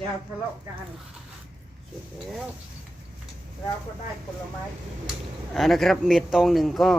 อย่าทะเลาะกันเสร็จแล้ว เราก็ได้ผลไม้กินอ่านะครับเมตตองหนึ่งก็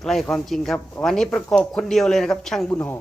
ใกล้ความจริงครับ วันนี้ประกอบคนเดียวเลยนะครับ ช่างบุญหอ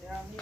เดี๋ยวนี้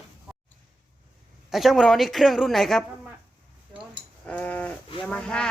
อะช่างบุญหอนี่เครื่องรุ่นไหนครับทำมาโยนเอ่อยามาฮ่า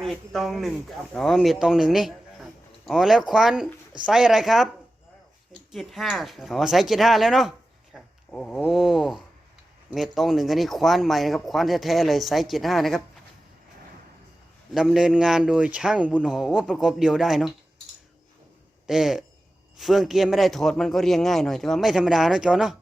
มีดตองหนึ่งครับอ๋อเมตตองหนึ่งนี่อ๋อแล้วควานไซส์อะไรครับเจ็ดห้าครับอ๋อไซส์เจ็ดห้าแล้วเนาะครับ โอ้โห เมตตองหนึ่งอันนี้ควานใหม่นะครับควานแท้ๆเลยไซส์เจ็ดห้านะครับดำเนินงานโดยช่างบุญหอโอ้ประกอบเดียวได้เนาะแต่เฟืองเกียร์ไม่ได้ถอดมันก็เรียงง่ายหน่อยแต่ว่าไม่ธรรมดาเนาะจอเนาะ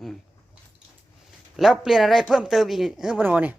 อืมแล้วเปลี่ยนอะไรเพิ่มเติมอีกเฮ้ยบุญหอเนี่ย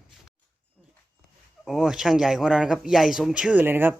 โอ้ช่างใหญ่ของเรานะครับ ใหญ่สมชื่อเลยนะครับ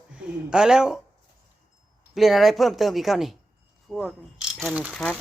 เออแล้วเปลี่ยนอะไรเพิ่มเติมอีกครับนี่พวกแผ่นคัด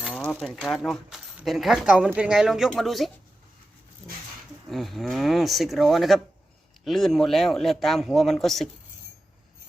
อ๋อเป็นคราดเนาะ เป็นคราดเก่ามันเป็นไงลองยกมาดูสิอือหือสึกร้อนนะครับ ลื่นหมดแล้ว แล้วตามหัวมันก็สึก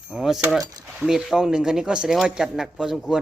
อ๋อสำหรับเมตตองหนึ่งคันนี้ก็แสดงว่าจัดหนักพอสมควร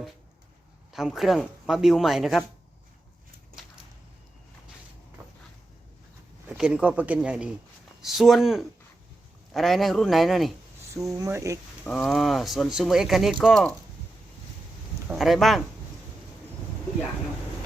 ทำเครื่องมาบิวใหม่นะครับประกันก็ประกันอย่างดี ส่วนอะไรนะรุ่นไหนนะนี่ซูเมอร์เอ็กอ๋อส่วนซูเมอร์เอ็กคันนี้ก็อะไรบ้างอะ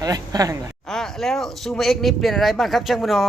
ไรบ้างล่ะอะแล้วซูเมอร์เอ็กนี่เปลี่ยนอะไรบ้างครับช่างบุญหอ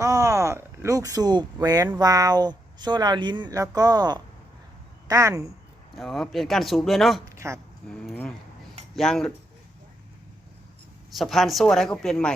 ก็ลูกสูบแหวนวาล์วโซ่ราวลิ้นแล้วก็ก้านอ๋อเปลี่ยนการสูบด้วยเนาะครับอืมยางสะพานโซ่อะไรก็เปลี่ยนใหม่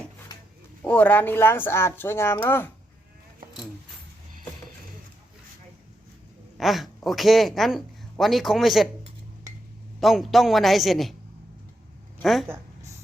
โอ้ร้านนี้ล้างสะอาดสวยงามเนาะอืมอะโอเค งั้น วันนี้คงไม่เสร็จ ต้องต้องวันไหนเสร็จนี่ฮะจะ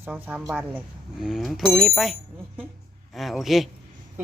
สองสามวันเลยครับอืมพรุ่งนี้ไป อ่าโอเค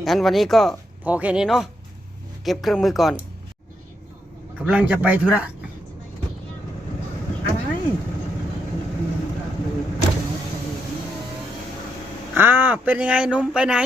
งั้นวันนี้ก็พอแค่นี้เนาะ เก็บเครื่องมือก่อนกำลังจะไปธุระ อะไร อ้าว เป็นยังไงหนุ่มไปไหน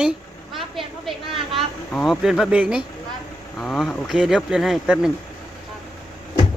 มาเปลี่ยนพระเบรกหน้าครับ อ๋อ เปลี่ยนพระเบรกนี่ ครับ อ๋อ โอเค เดี๋ยวเปลี่ยนให้แป๊บหนึ่ง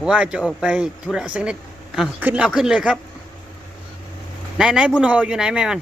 ว่าจะออกไปธุระสักนิดอ้าวขึ้นเอาขึ้นเลยครับ ไหนไหนบุญโฮอยู่ไหนแม่มัน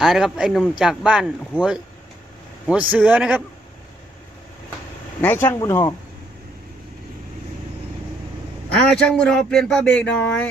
อ่านะครับไอ้หนุ่มจากบ้านหัว หัวเสือนะครับ ไหนช่างบุญโฮอ่าช่างบุญโฮเปลี่ยนป้าเบรกหน่อย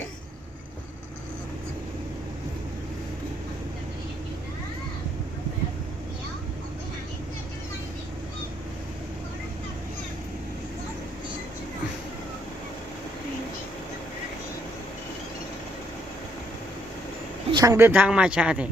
ช่างเดินทางมาช้าเถอะ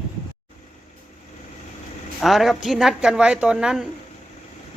เอาละครับที่นัดกันไว้ตอนนั้น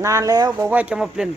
นานแล้วบอกว่าจะมาเปลี่ยน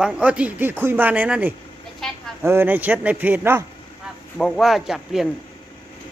บางเออที่ที่คุยมาในนั้นดิในแชทครับ เออในแชทในเพจเนาะครับ บอกว่าจะเปลี่ยน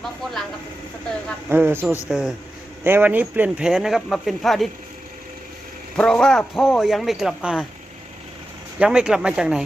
บางคนหลังกับสเตอร์ครับ เออโซสเตอร์ แต่วันนี้เปลี่ยนแผนนะครับ มาเป็นผ้าดิษเพราะว่าพ่อยังไม่กลับมา ยังไม่กลับมาจากไหน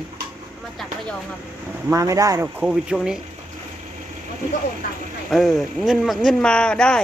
มาจากระยองครับ มาไม่ได้หรอกโควิดช่วงนี้ บางทีก็โอนตังค์มาให้เออ เงินมาเงินมาได้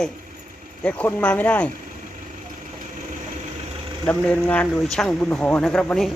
แต่คนมาไม่ได้ดำเนินงานโดยช่างบุญหอนะครับ วันนี้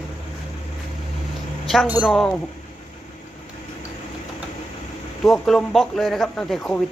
ช่างบุญหอตัวกลมบล็อกเลยนะครับ ตั้งแต่โควิด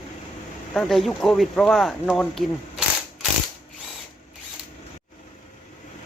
ตั้งแต่ยุคโควิด เพราะว่านอนกิน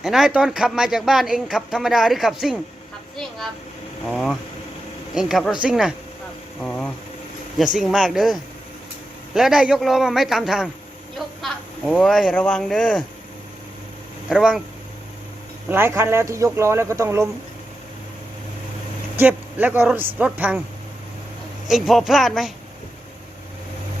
ไอ้นายตอนขับมาจากบ้านเองขับธรรมดาหรือขับซิ่ง ขับซิ่งครับ อ๋อ เองขับรถซิ่งนะครับ อ๋อ อย่าซิ่งมากเด้อแล้วได้ยกล้อมาไหมตามทาง ยกครับโอ้ยระวังเด้อระวังหลายคันแล้วที่ยกล้อแล้วก็ต้องล้มเจ็บแล้วก็รถรถพัง เองพอพลาดไหม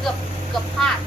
เกือบเกือบพลาด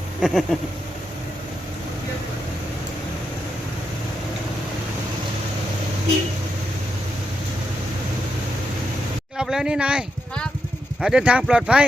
กลับแล้วนี่นายครับเอาเดินทางปลอดภัย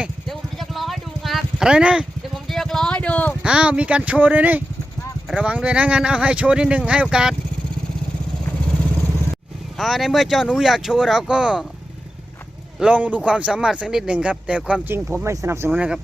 อะไรนะเดี๋ยวผมจะยกล้อให้ดูอ้าวมีการโชว์ด้วยนี่ครับระวังด้วยนะงั้นเอาให้โชว์นิดหนึ่งให้โอกาสอ่าในเมื่อเจ้าหนูอยากโชว์เราก็ลองดูความสามารถสักนิดหนึ่งครับ แต่ความจริงผมไม่สนับสนุนนะครับ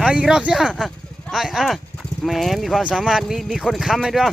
เอาอีกรอบสิอะอะอะอะ แหมมีความสามารถมีมีคนค้ำให้ด้วย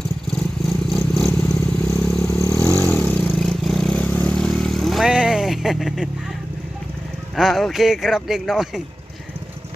ไมอ่าโอเคครับเด็กน้อย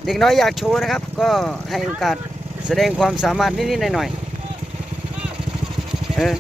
เด็กน้อยอยากโชว์นะครับ ก็ให้โอกาสแสดงความสามารถนิดๆหน่อยๆเออ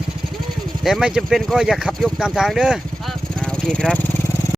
แต่ไม่จำเป็นก็อย่าขับยกตามทางเด้อครับอ่าโอเคครับ